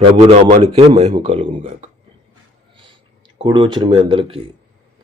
ప్రభు నామానికే మహిమ కలుగును గాక. కూడి వచ్చిన మీ అందరికీ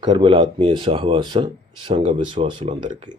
కర్మిల ఆత్మీయ సహవాస సంఘ విశ్వాసులందరికీ.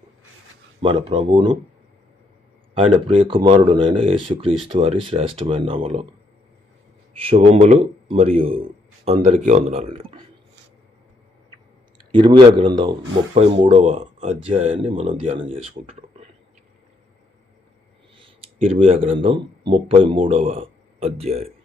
మన ప్రభువును ఆయన ప్రియకుమారుడునైన యేసుక్రీస్తు వారి శ్రేష్టమైన నామలో శుభములు మరియు అందరికీ వందనాలండి. ఇర్మియా గ్రంథం ముప్పై మూడవ అధ్యాయాన్ని మనం ధ్యానం చేసుకుంటున్నాం. ఇర్మియా గ్రంథం ముప్పై మూడవ అధ్యాయం.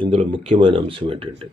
ఇందులో ముఖ్యమైన అంశం ఏంటంటే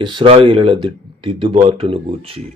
ఇస్రాయిల దిద్దుబాటును గూర్చి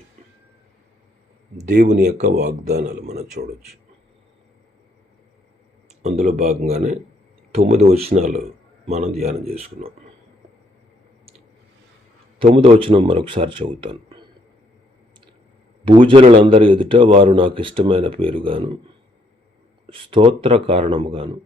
దేవుని యొక్క వాగ్దానాలు మనం చూడవచ్చు అందులో భాగంగానే తొమ్మిది వచనాలు మనం ధ్యానం చేసుకున్నాం. తొమ్మిది వచనం మరొకసారి చదువుతాను. భూజనులందరి ఎదుట వారు నాకు ఇష్టమైన పేరుగాను స్తోత్ర కారణముగాను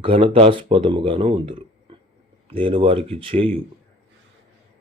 ఘనతాస్పదముగాను ఉందురు. నేను వారికి చేయు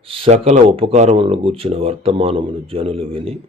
సకల ఉపకారములను గూర్చిన వర్తమానమును జనులు విని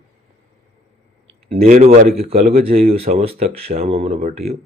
నేను వారికి కలుగజేయు సమస్త క్షేమమును బట్టి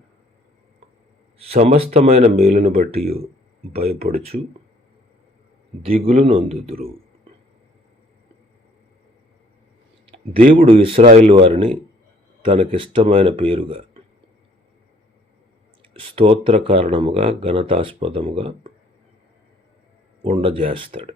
సమస్తమైన మేలును బట్టి భయపడుచు దిగులు నొందుదురు. దేవుడు ఇస్రాయిల్ వారిని తనకిష్టమైన పేరుగా స్తోత్ర కారణముగా ఘనతాస్పదముగా ఉండజేస్తాడు.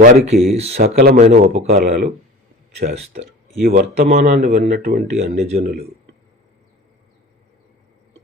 వారికి సకలమైన ఉపకారాలు చేస్తారు. ఈ వర్తమానాన్ని విన్నటువంటి అన్ని జనులు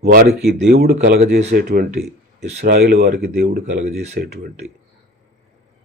వారికి దేవుడు కలగజేసేటువంటి ఇస్రాయిల్ వారికి దేవుడు కలగజేసేటువంటి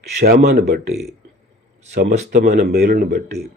క్షేమాన్ని బట్టి సమస్తమైన మేలును బట్టి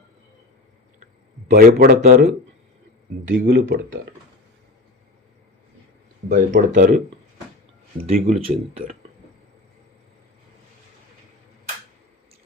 భయపడతారు దిగులు పడతారు. భయపడతారు దిగులు చెందుతారు.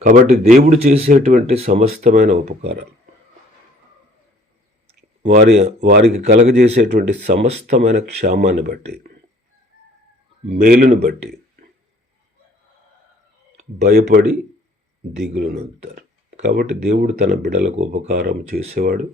కాబట్టి దేవుడు చేసేటువంటి సమస్తమైన ఉపకారాలు వారి వారికి కలగజేసేటువంటి సమస్తమైన క్షేమాన్ని బట్టి మేలును బట్టి భయపడి దిగులు నొందుతారు. కాబట్టి దేవుడు తన బిడలకు ఉపకారం చేసేవాడు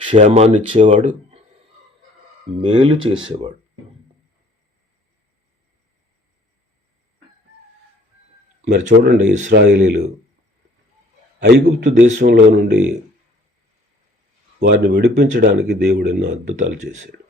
క్షేమాన్ని ఇచ్చేవాడు మేలు చేసేవాడు. మరి చూడండి ఇస్రాయేలీలు ఐగుప్తు దేశంలో నుండి వారిని విడిపించడానికి దేవుడు ఎన్నో అద్భుతాలు చేశాడు.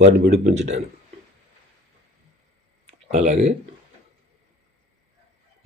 వారిని విడిపించడానికి. అలాగే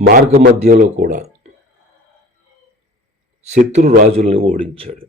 మార్గ మధ్యంలో కూడా శత్రు రాజులను ఓడించాడు.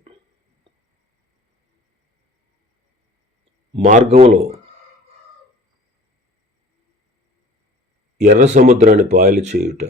మార్గంలో ఎర్ర సముద్రాన్ని పాయలు చేయుట.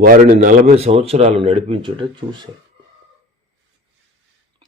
వారిని నలభై సంవత్సరాలు నడిపించుట చూశారు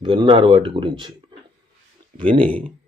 విన్నారు వాటి గురించి. విని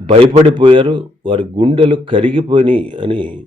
భయపడిపోయారు వారి గుండెలు కరిగిపోయినాయి అని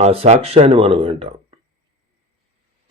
ఆ సాక్ష్యాన్ని మనం వింటాం.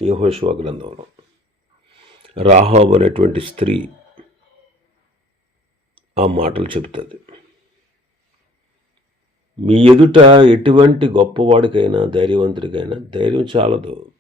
యహోశివ గ్రంథంలో. రాహాబ్ అనేటువంటి స్త్రీ ఆ మాటలు చెబుతుంది. మీ ఎదుట ఎటువంటి గొప్పవాడికైనా ధైర్యవంతుడికైనా ధైర్యం చాలదు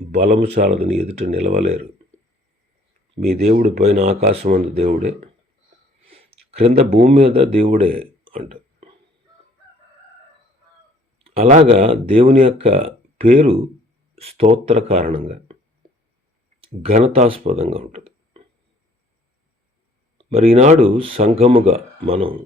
బలము చాలదు నీ ఎదుట నిలవలేరు. మీ దేవుడి పైన ఆకాశం అందు దేవుడే క్రింద భూమి మీద దేవుడే అంటారు. అలాగా దేవుని యొక్క పేరు స్తోత్ర కారణంగా ఘనతాస్పదంగా ఉంటుంది. మరి ఈనాడు సంఘముగా మనం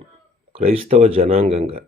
క్రైస్తవ జనాంగంగా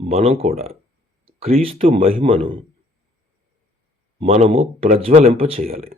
మనం కూడా క్రీస్తు మహిమను మనము ప్రజ్వలింప చేయాలి.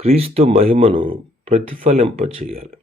క్రీస్తు మహిమను ప్రతిఫలింప చేయాలి.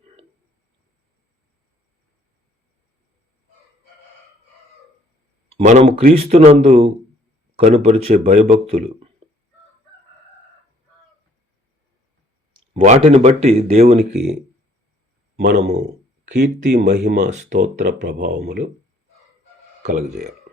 మనం క్రీస్తునందు కనుపరిచే భయభక్తులు. వాటిని బట్టి దేవునికి మనము కీర్తి మహిమ స్తోత్ర ప్రభావములు కలగజేయాలి.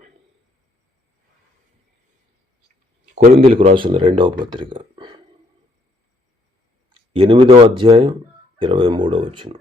కొరిందులకు రాసిన రెండవ పత్రిక. ఎనిమిదవ అధ్యాయం ఇరవై మూడవ వచ్చిన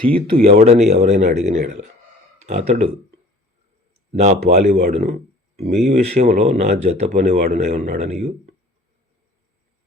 తీతు ఎవడని ఎవరైనా అడిగిన ఎడల అతడు నా పాలివాడును మీ విషయంలో నా జత పనివాడునై ఉన్నాడనియు?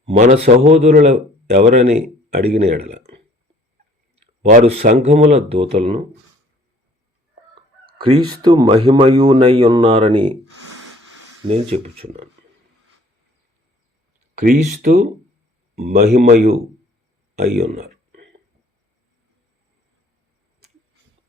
మన సహోదరుల ఎవరని అడిగిన ఎడల. వారు సంఘముల దూతలను క్రీస్తు మహిమయునై ఉన్నారని నేను చెప్పుచున్నాను. క్రీస్తు మహిమయు అయి ఉన్నారు.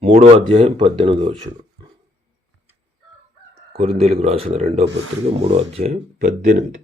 మూడో అధ్యాయం పద్దెనిమిదో వచ్చును కొరిందీలకు రాసిన రెండవ పత్రిక మూడో అధ్యాయం పద్దెనిమిది.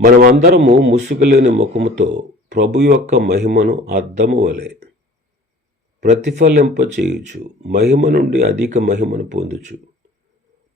మనం అందరము ముసుగులేని ముఖముతో ప్రభు యొక్క మహిమను అద్దము వలె ప్రతిఫలింప చేయుచు మహిమ నుండి అధిక మహిమను పొందుచు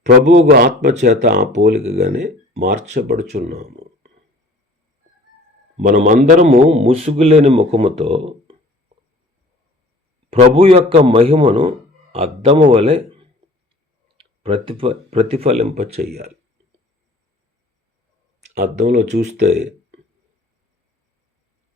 ప్రభువుకు ఆత్మచేత ఆ పోలికగానే మార్చబడుచున్నాము. మనమందరము ముసుగులేని ముఖముతో ప్రభు యొక్క మహిమను అద్దము వలె ప్రతిఫ ప్రతిఫలింప చెయ్యాలి. అద్దంలో చూస్తే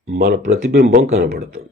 మన ప్రతిబింబం కనబడుతుంది.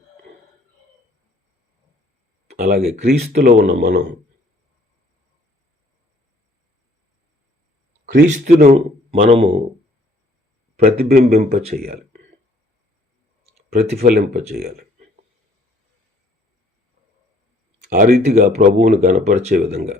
అలాగే క్రీస్తులో ఉన్న మనం క్రీస్తును మనము ప్రతిబింబింప చేయాలి ప్రతిఫలింప చేయాలి ఆ రీతిగా ప్రభువును కనపరిచే విధంగా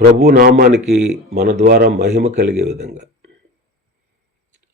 ప్రభు నామానికి మన ద్వారా మహిమ కలిగే విధంగా.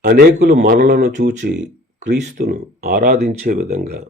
అనేకులు మనలను చూచి క్రీస్తును ఆరాధించే విధంగా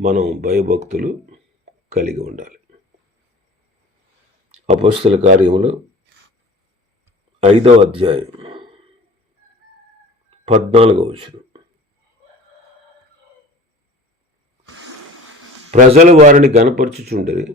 మనం భయభక్తులు కలిగి ఉండాలి. అపస్తుల కార్యములు ఐదవ అధ్యాయం పద్నాలుగవ వచనం. ప్రజలు వారిని గనపరచుచుండరి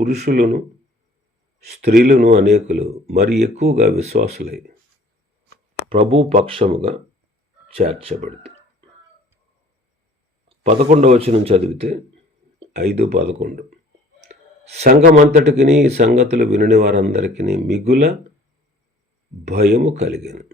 పురుషులను స్త్రీలను అనేకులు మరి ఎక్కువగా విశ్వాసులై ప్రభు పక్షముగా చేర్చబడింది పదకొండవ వచనం చదివితే ఐదు పదకొండు. సంఘమంతటికి ఈ సంగతులు వినని వారందరికీ మిగుల భయము కలిగాను.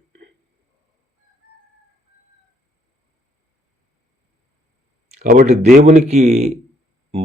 కాబట్టి దేవునికి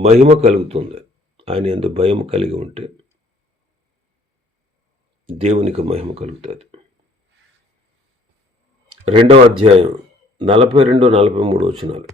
మహిమ కలుగుతుంది. ఆయన ఎందు భయం కలిగి ఉంటే దేవునికి మహిమ కలుగుతుంది. రెండవ అధ్యాయం నలభై రెండు నలభై మూడు వచనాలు.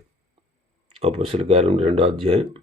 అపస్సుల కార్యం రెండో అధ్యాయం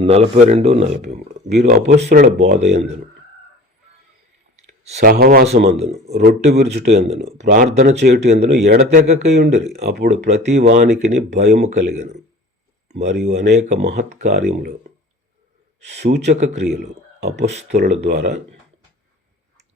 నలభై రెండు నలభై మూడు. వీరు అపస్తుల బోధ ఎందును? సహవాసమందును రొట్టె విరుచుట ఎందును? ప్రార్థన చేయుట ఎందును? ఎడతెగకై ఉండిరి. అప్పుడు ప్రతి వానికిని భయము కలిగను. మరియు అనేక మహత్కార్యములు సూచక క్రియలు అపస్తుల ద్వారా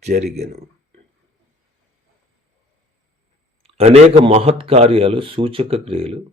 జరిగెను. అనేక మహత్కార్యాలు సూచక క్రియలు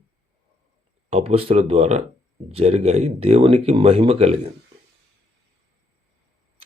అపస్తుల ద్వారా జరిగాయి. దేవునికి మహిమ కలిగింది.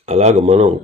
అలాగ మనం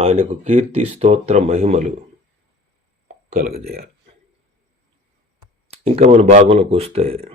ఆయనకు కీర్తి స్తోత్ర మహిమలు కలగజేయాలి. ఇంకా మన భాగంలోకి వస్తే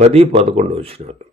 పది పదకొండు వచ్చినాడు.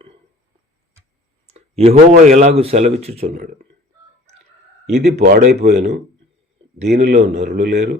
యహోవా ఎలాగూ సెలవిచ్చుచున్నాడు? ఇది పాడైపోయాను. దీనిలో నరులు లేరు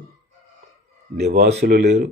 నివాసులు లేరు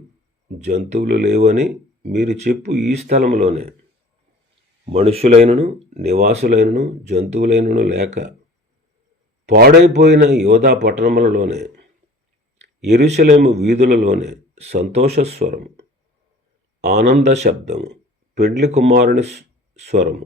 జంతువులు లేవని మీరు చెప్పు ఈ స్థలంలోనే. మనుషులైనను నివాసులైనను జంతువులైనను లేక పాడైపోయిన యోధా పట్టణములలోనే ఎరుసలేము వీధులలోనే సంతోషస్వరము ఆనంద శబ్దము పెండ్లి కుమారుని స్వరము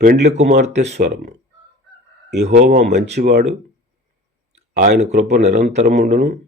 పెండ్లి కుమార్తె స్వరము. ఇహోవా మంచివాడు. ఆయన కృప నిరంతరముండును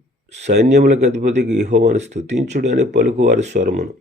సైన్యములకు అధిపతికి ఇహోవాను స్థుతించుడు అని పలుకువారి స్వరమును.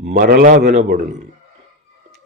మరలా వినబడును.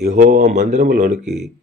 ఇహోవా మందిరములోనికి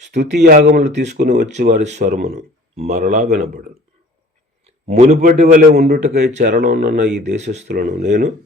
స్థుతి యాగములు తీసుకుని వచ్చి వారి స్వరమును మరలా వినబడును. మునుపటి వలె ఉండుటకై చెరలోనున్న ఈ దేశస్థులను నేను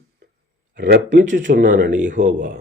రప్పించుచున్నానని ఇహోవా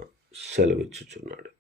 సెలవిచ్చుచున్నాడు.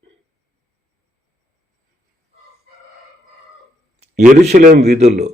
ఎరుశలేం వీధుల్లో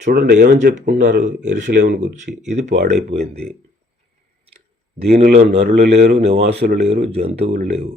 చూడండి ఏమని చెప్పుకుంటున్నారు ఎరుశలేముని గురించి? ఇది పాడైపోయింది. దీనిలో నరులు లేరు నివాసులు లేరు జంతువులు లేవు.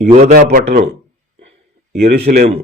యోధా పట్టణం ఎరుశలేము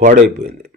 పాడైపోయింది.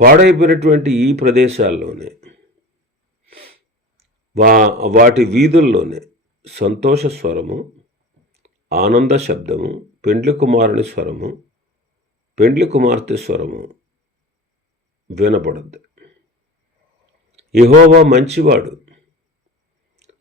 పాడైపోయినటువంటి ఈ ప్రదేశాల్లోనే వా వాటి వీధుల్లోనే సంతోష స్వరము ఆనంద శబ్దము పెండ్లి కుమారుని స్వరము పెండ్లి కుమార్తె స్వరము వినపడుద్ది ఇహోవా మంచివాడు.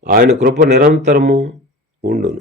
ఆయన కృప నిరంతరము ఉండును.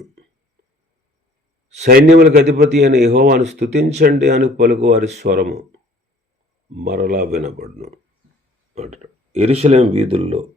సైన్యములకు అధిపతి అయిన ఇహోవాను స్తుతించండి అని పలుకువారి స్వరము మరలా వినబడును. అంటాడు ఎరుసలేం వీధుల్లో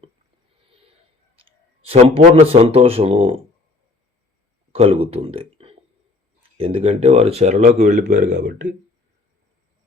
సంపూర్ణ సంతోషము కలుగుతుంది. ఎందుకంటే వారు చెరలోకి వెళ్ళిపోయారు కాబట్టి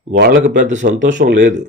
వాళ్ళకి పెద్ద సంతోషం లేదు.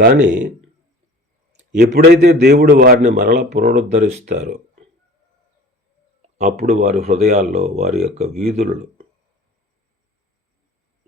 కానీ ఎప్పుడైతే దేవుడు వారిని మరలా పునరుద్ధరిస్తారో అప్పుడు వారి హృదయాల్లో వారి యొక్క వీధులలో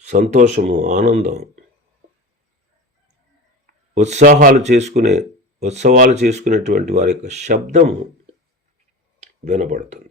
సంతోషము ఆనందం ఉత్సాహాలు చేసుకునే ఉత్సవాలు చేసుకునేటువంటి వారి యొక్క శబ్దము వినబడుతుంది.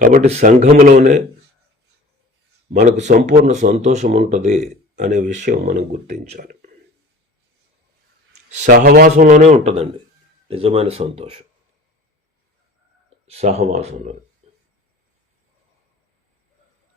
కాబట్టి సంఘములోనే మనకు సంపూర్ణ సంతోషం ఉంటుంది అనే విషయం మనం గుర్తించాలి. సహవాసంలోనే ఉంటుందండి. నిజమైన సంతోషం. సహవాసంలో.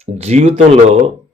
జీవితంలో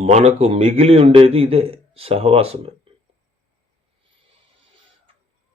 మనకు మిగిలి ఉండేది ఇదే సహవాసమే.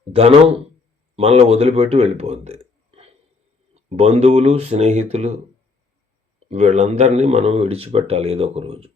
ధనం మనల్ని వదిలిపెట్టి వెళ్ళిపోద్ది. బంధువులు స్నేహితులు వీళ్ళందరినీ మనం విడిచిపెట్టాలి ఏదో ఒక రోజు.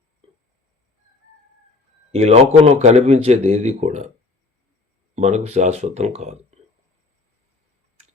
ఈ లోకంలో కనిపించేది ఏది కూడా మనకు శాశ్వతం కాదు.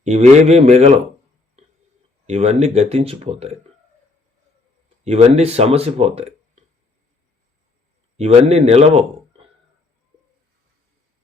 ఇవేవి మిగలవు. ఇవన్నీ గతించిపోతాయి. ఇవన్నీ సమసిపోతాయి. ఇవన్నీ నిలవవు.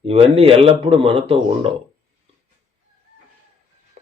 ఇవన్నీ ఎల్లప్పుడూ మనతో ఉండవు.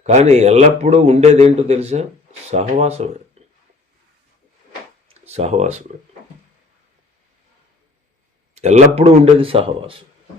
కానీ ఎల్లప్పుడూ ఉండేదేంటో తెలుసా? సహవాసమే. సహవాసమే. ఎల్లప్పుడూ ఉండేది సహవాసం.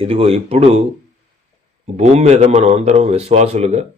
ఇదిగో ఇప్పుడు భూమి మీద మనం అందరం విశ్వాసులుగా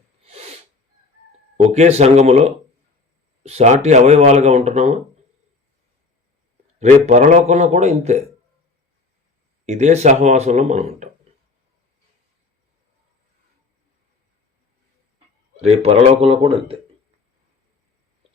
ఒకే సంఘములో సాటి అవయవాలుగా ఉంటున్నామా? రేపు పరలోకంలో కూడా ఇంతే. ఇదే సహవాసంలో మనం ఉంటాం. రేపు పరలోకంలో కూడా అంతే.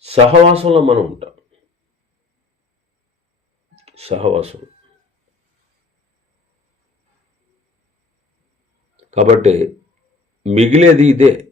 సహవాసంలో మనం ఉంటాం. సహవాసం. కాబట్టి మిగిలేది ఇదే.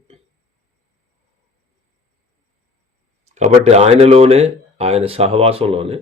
కాబట్టి ఆయనలోనే ఆయన సహవాసంలోనే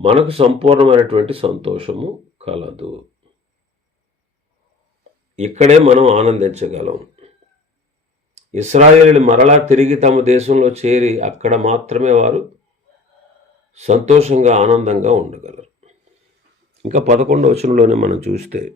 మనకు సంపూర్ణమైనటువంటి సంతోషము కలదు. ఇక్కడే మనం ఆనందించగలం. ఇస్రాయేలీలు మరలా తిరిగి తమ దేశంలో చేరి అక్కడ మాత్రమే వారు సంతోషంగా ఆనందంగా ఉండగలరు. ఇంకా పదకొండవ వచనంలోనే మనం చూస్తే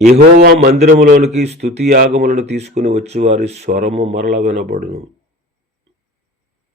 ఇహోవా మందిరములోనికి స్థుతి యాగములను తీసుకుని వచ్చి వారి స్వరము మరల వినబడును.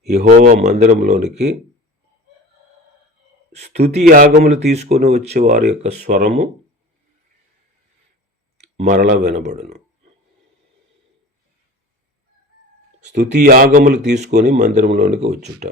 ఇహోవా మందిరంలోనికి స్థుతి యాగములు తీసుకొని వచ్చే వారి యొక్క స్వరము మరల వినబడును. స్థుతి యాగములు తీసుకొని మందిరంలోనికి వచ్చుట.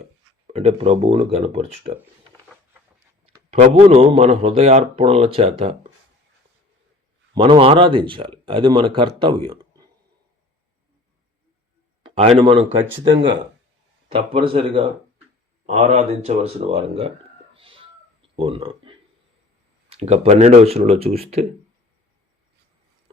అంటే ప్రభువును గనపరచుట ప్రభువును మన హృదయార్పణల చేత మనం ఆరాధించాలి. అది మన కర్తవ్యం. ఆయన మనం ఖచ్చితంగా తప్పనిసరిగా ఆరాధించవలసిన వారంగా ఉన్నాం. ఇంకా పన్నెండవ వచనంలో చూస్తే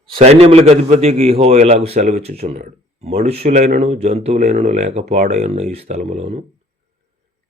సైన్యములకు అధిపతికి ఇహో ఎలాగూ సెలవిచ్చుచున్నాడు. మనుష్యులైనను జంతువులైనను లేక పాడై ఉన్న ఈ స్థలములోను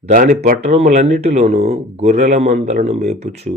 దాని పట్టణములన్నిటిలోనూ గొర్రెల మందలను మేపుచు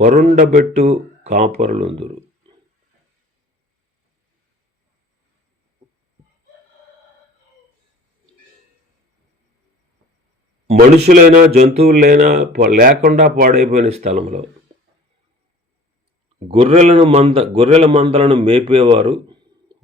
పరుండబెట్టు కాపరులుందురు. మనుషులైనా జంతువులైనా లేకుండా పాడైపోయిన స్థలంలో గొర్రెలను మంద గొర్రెల మందలను మేపేవారు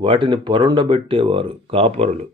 వాటిని పరుండబెట్టేవారు కాపరులు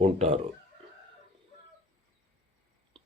ఉంటారు.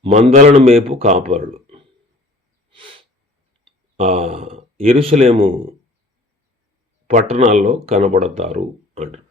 మందలను మేపు కాపరులు. ఆ ఎరుసలేము పట్టణాల్లో కనబడతారు అంటారు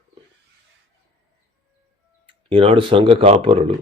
ఈనాడు సంఘ కాపరులు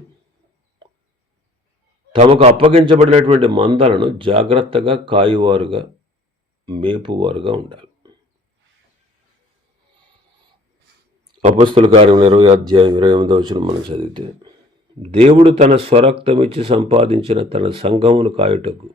తమకు అప్పగించబడినటువంటి మందలను జాగ్రత్తగా కాయువారుగా మేపువారుగా ఉండాలి. అపస్తుల కార్యం ఇరవై అధ్యాయం ఇరవై ఎనిమిదో వచ్చిన మనం చదివితే దేవుడు తన స్వరక్తమిచ్చి సంపాదించిన తన సంఘమును కాయుటకు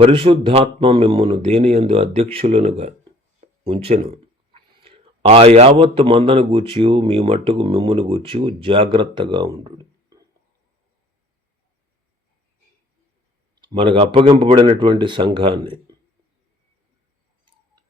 పరిశుద్ధాత్మ మిమ్మును దేని ఎందు అధ్యక్షులనుగా ఉంచెను? ఆ యావత్తు మందను గూర్చి మీ మట్టుకు మిమ్మును గూర్చి జాగ్రత్తగా ఉండు. మనకు అప్పగింపబడినటువంటి సంఘాన్ని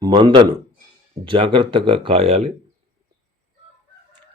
మందను జాగ్రత్తగా కాయాలి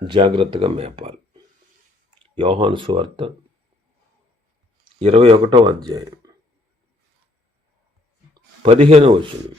జాగ్రత్తగా మేపాలి. యోహాను సువార్త ఇరవై ఒకటో అధ్యాయం. పదిహేనవ వచనం.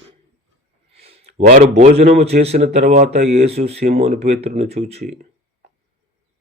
వారు భోజనము చేసిన తర్వాత యేసు సీమోను పేతురును చూచి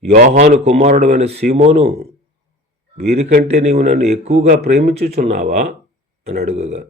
యోహాను కుమారుడమైన సీమోను వీరికంటే నీవు నన్ను ఎక్కువగా ప్రేమించుచున్నావా? అని అడుగగా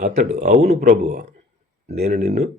అతడు అవును ప్రభువా నేను నిన్ను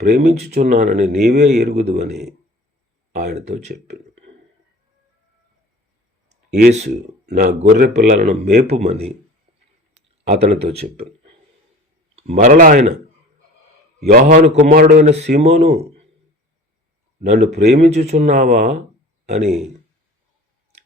ప్రేమించుచున్నానని నీవే ఎరుగుదువని ఆయనతో చెప్పాను. యేసు నా గొర్రె పిల్లలను మేపుమని అతనితో చెప్పాను. మరలా ఆయన యోహాను కుమారుడు అయిన సీమోను నన్ను ప్రేమించుచున్నావా అని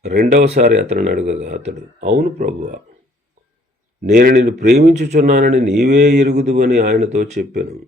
రెండవసారి అతను అడగగా అతడు అవును ప్రభువా నేను నిన్ను ప్రేమించుచున్నానని నీవే ఎరుగుదువని ఆయనతో చెప్పాను.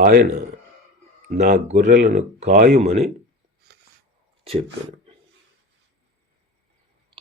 ఆయన నా గొర్రెలను కాయుమని చెప్పాను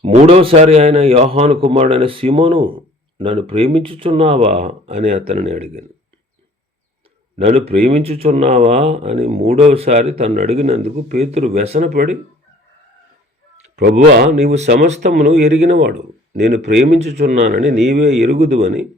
మూడవసారి ఆయన యోహాను కుమారుడైన సీమోను నన్ను ప్రేమించుచున్నావా? అని అతనిని అడిగాను. నన్ను ప్రేమించుచున్నావా? అని మూడవసారి తను అడిగినందుకు పేతురు వ్యసనపడి ప్రభువా నీవు సమస్తమును ఎరిగినవాడు. నేను ప్రేమించుచున్నానని నీవే ఎరుగుదు అని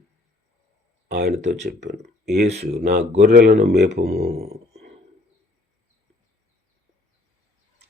ఆయనతో చెప్పాను. యేసు నా గొర్రెలను మేపము.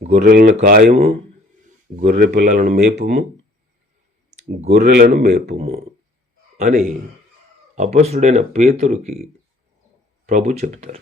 గొర్రెలను కాయము గొర్రె పిల్లలను మేపము గొర్రెలను మేపము అని అపసుడైన పేతురుకి ప్రభు చెప్తారు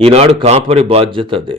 ఈనాడు కాపరి బాధ్యత అదే.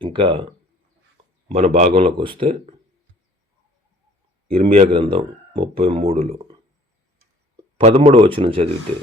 ఇంకా మన భాగంలోకి వస్తే ఇర్మియా గ్రంథం ముప్పై మూడులో పదమూడవ వచనం చదివితే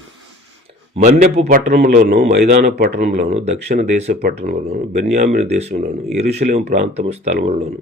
మన్యపు పట్టణంలోను మైదాన పట్టణంలోను దక్షిణ దేశ పట్టణంలోను బెన్యామిన దేశంలోను ఎరుశలేం ప్రాంతం స్థలములలోను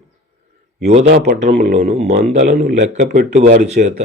యోధా పట్టణంలోను మందలను లెక్కపెట్టు వారి చేత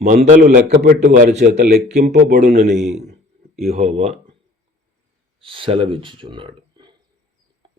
మందలు లెక్కపెట్టు వారి చేత లెక్కింపబడునని ఇహోవా సెలవిచ్చుచున్నాడు.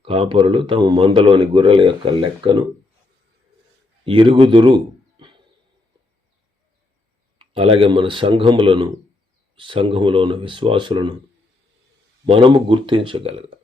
కాపరులు తమ మందలోని గొర్రెల యొక్క లెక్కను ఇరుగుదురు. అలాగే మన సంఘములను సంఘములో ఉన్న విశ్వాసులను మనము గుర్తించగలగాలి.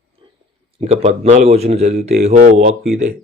ఇంకా పద్నాలుగు వచ్చిన చదివితే ఏహో వాక్కు ఇదే.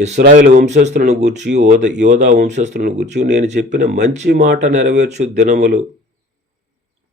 ఇస్రాయేల్ వంశస్థులను గూర్చి యోధ యోధా వంశస్థులను గూర్చి నేను చెప్పిన మంచి మాట నెరవేర్చు దినములు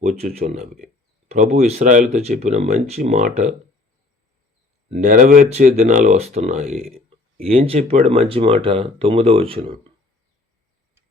వచ్చుచున్నవి. ప్రభు ఇస్రాయేల్తో చెప్పిన మంచి మాట నెరవేర్చే దినాలు వస్తున్నాయి. ఏం చెప్పాడు మంచి మాట? తొమ్మిదో వచ్చిన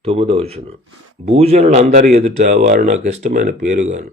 తొమ్మిదవ వచనం. భూజనులు అందరి ఎదుట వారు నాకు ఇష్టమైన పేరుగాను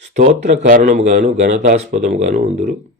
స్తోత్ర కారణముగాను ఘనతాస్పదముగాను ఉందురు.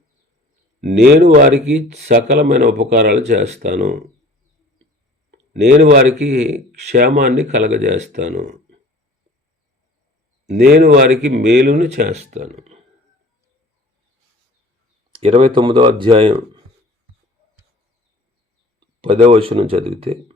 నేను వారికి సకలమైన ఉపకారాలు చేస్తాను. నేను వారికి క్షేమాన్ని కలగజేస్తాను. నేను వారికి మేలును చేస్తాను. ఇరవై తొమ్మిదో అధ్యాయం పదో వచనం చదివితే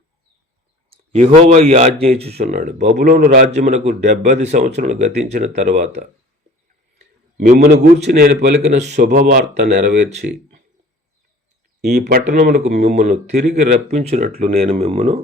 ఇహోవా ఈ ఆజ్ఞ ఇచ్చుచున్నాడు. బబులోను రాజ్యమునకు డెబ్బది సంవత్సరాలు గతించిన తర్వాత మిమ్మను గూర్చి నేను పలికిన శుభవార్త నెరవేర్చి ఈ పట్టణమునకు మిమ్మల్ని తిరిగి రప్పించినట్లు నేను మిమ్మను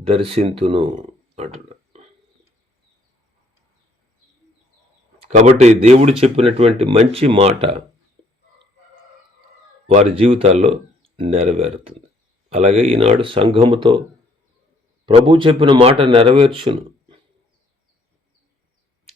దర్శింతును అంటున్నా. కాబట్టి దేవుడు చెప్పినటువంటి మంచి మాట వారి జీవితాల్లో నెరవేరుతుంది. అలాగే ఈనాడు సంఘముతో ప్రభు చెప్పిన మాట నెరవేర్చును.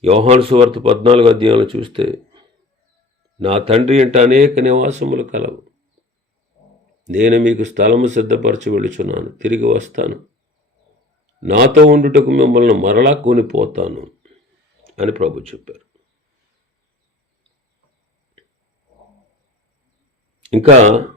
యోహాను సువార్త పద్నాలుగు అధ్యాయంలో చూస్తే నా తండ్రి అంటే అనేక నివాసములు కలవు. నేను మీకు స్థలము సిద్ధపరచి వెళ్ళుచున్నాను. తిరిగి వస్తాను. నాతో ఉండుటకు మిమ్మల్ని మరలా కొనిపోతాను అని ప్రభు చెప్పారు. ఇంకా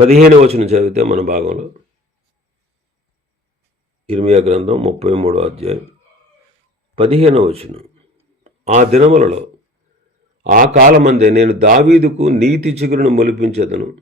పదిహేను వచనం చదివితే మన భాగంలో ఇర్మియా గ్రంథం ముప్పై మూడో అధ్యాయం పదిహేనవ వచనం. ఆ దినములలో ఆ కాలమందే నేను దావీదుకు నీతి చిగురును మొలిపించదను.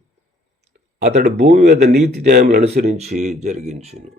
అతడు భూమి మీద నీతి న్యాయములు అనుసరించి జరిగించును.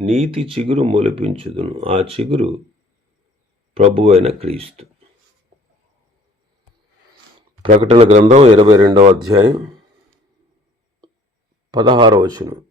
నీతి చిగురు మొలిపించుదును. ఆ చిగురు ప్రభువైన క్రీస్తు. ప్రకటన గ్రంథం ఇరవై రెండవ అధ్యాయం పదహారవ వచనం.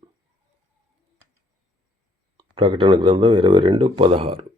ప్రకటన గ్రంథం ఇరవై రెండు పదహారు.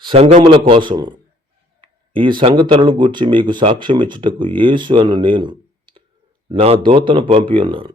సంఘముల కోసము ఈ సంగతులను గూర్చి మీకు సాక్ష్యం ఇచ్చుటకు యేసు అను నేను నా దూతను పంపి ఉన్నాను.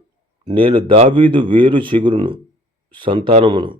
నేను దావీదు వేరు చిగురును సంతానమును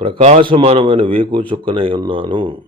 ప్రకాశమానమైన వేకు చుక్కనై ఉన్నాను.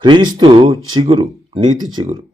క్రీస్తు చిగురు నీతి చిగురు.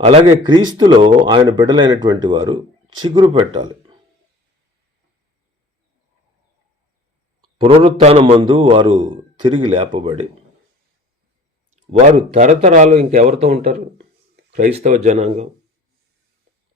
అలాగే క్రీస్తులో ఆయన బిడ్డలైనటువంటి వారు చిగురు పెట్టాలి. పునరుత్థానం మందు వారు తిరిగి లేపబడి వారు తరతరాలు ఇంకెవరితో ఉంటారు? క్రైస్తవ జనాంగం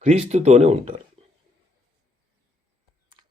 క్రీస్తుతోనే ఉంటారు.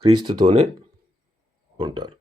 క్రీస్తుతోనే ఉంటారు.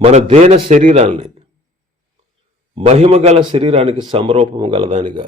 మన దేన శరీరాల్ని మహిమ గల శరీరానికి సమరూపము గలదానిగా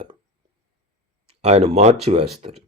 ఆయన మార్చివేస్తారు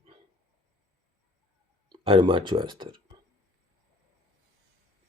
ఆయన మార్చివేస్తారు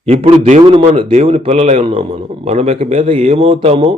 ఇప్పుడు దేవుని మన దేవుని పిల్లలై ఉన్నాం మనం. మనం ఇక మీద ఏమవుతామో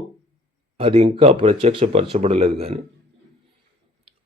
అది ఇంకా ప్రత్యక్షపరచబడలేదు కానీ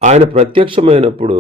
ఆయన ప్రత్యక్షమైనప్పుడు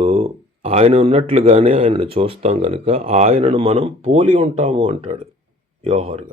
ఆయన ఉన్నట్లుగానే ఆయనను చూస్తాం కనుక ఆయనను మనం పోలి ఉంటాము అంటాడు యోహార్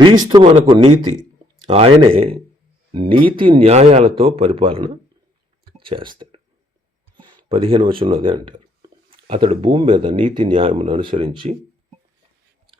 క్రీస్తు మనకు నీతి. ఆయనే నీతి న్యాయాలతో పరిపాలన చేస్తాడు. పదిహేను వచనంలో అదే అంటారు. అతడు భూమి మీద నీతి న్యాయమును అనుసరించి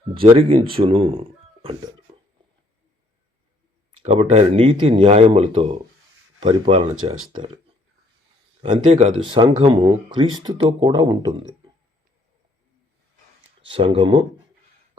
జరిగించును అంటారు. కాబట్టి ఆయన నీతి న్యాయములతో పరిపాలన చేస్తాడు. అంతేకాదు సంఘము క్రీస్తుతో కూడా ఉంటుంది. సంఘము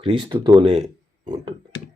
క్రీస్తుతోనే ఉంటుంది.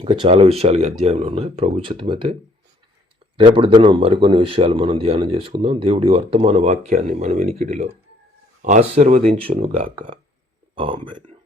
ఇంకా చాలా విషయాలు ఈ అధ్యాయంలో ఉన్నాయి. ప్రభు చిత్తమైతే రేపటి దినం మరికొన్ని విషయాలు మనం ధ్యానం చేసుకుందాం. దేవుడి వర్తమాన వాక్యాన్ని మన వినికిడిలో ఆశీర్వదించునుగాక. ఆమెన్.